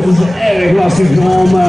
ploeg is het erg lastig om uh,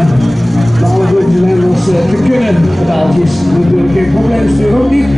de alle Hendels uh, te kunnen. Pedaaltjes natuurlijk geen probleem, stuur ook niet.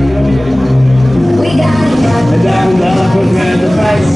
En daarom de helft uh, de vijf.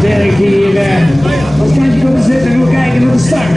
Dirk hier op het kantje komen zitten. Gaan we kijken naar de start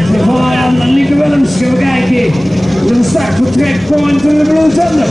van Lieke Willems. Gaan we kijken naar de start voor Track Point to the Blue Thunder.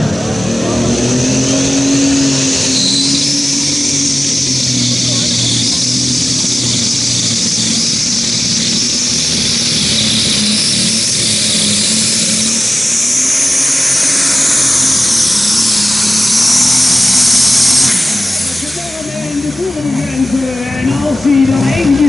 En als hij dan eventjes